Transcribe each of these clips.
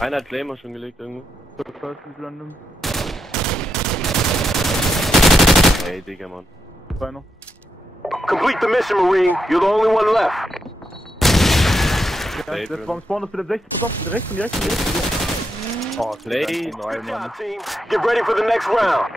Einer hat Claymore schon gelegt irgendwo. Ey, Digga, Mann. Zwei noch. Complete the mission, Marine. You're the only one left. Ja, jetzt warum beim Spawn ist dem 60. Pass auf, rechts und rechts und rechts. Oh, oh Play. Nein, Mann. Get ready for the next round.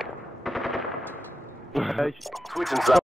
Switch inside.